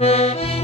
Música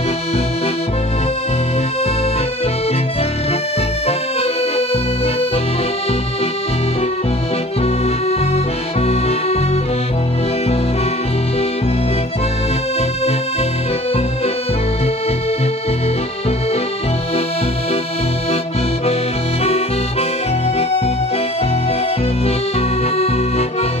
Música